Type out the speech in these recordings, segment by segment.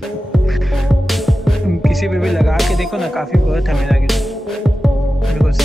तुम किसी पे भी लगा के देखो ना काफ़ी बहुत है मेरा बिकॉज़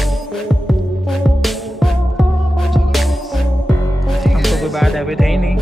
हमको कोई बात हैबिट है ही नहीं।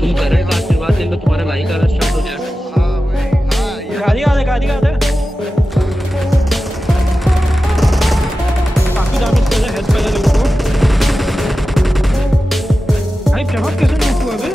तुम कर रहे दिन तो तुम्हारा लाइक आना स्टार्ट हो गाड़ी आ रहा गाड़ी आ रहा काफ़ी डैमेज कर रहा है हेड पर लोगों को। भाई चमक कैसे हुआ बे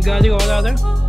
एक गाड़ी और आ रहा है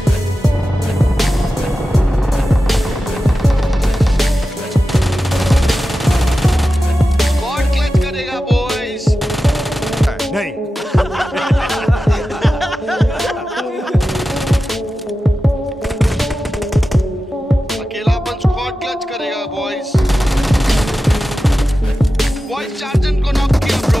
चार्जन को नॉक किया ब्रो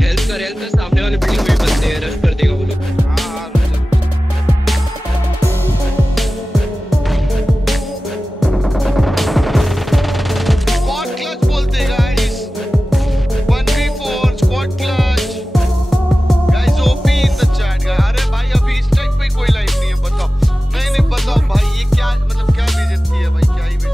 हेल्प कर हेल्प कर।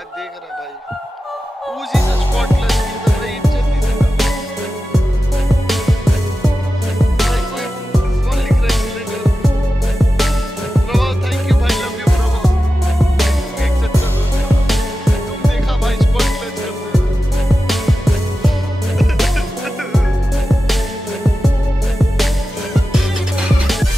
बाद देख रहा भाई। उसी से क्लच